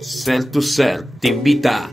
Ser to Ser te invita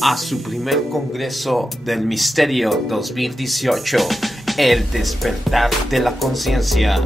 a su primer Congreso del Misterio 2018, El despertar de la conciencia.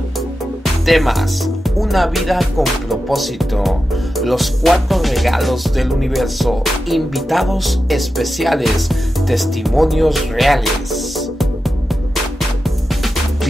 Temas, una vida con propósito, los cuatro regalos del universo, invitados especiales, testimonios reales.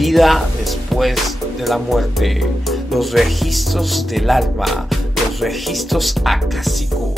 Vida después de la muerte, los registros del alma, los registros acásicos,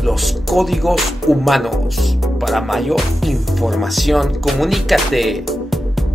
los códigos humanos. Para mayor información, comunícate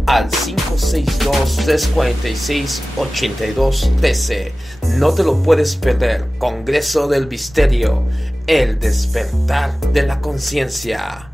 al 562-346-8213. No te lo puedes perder. Congreso del Misterio, el despertar de la conciencia.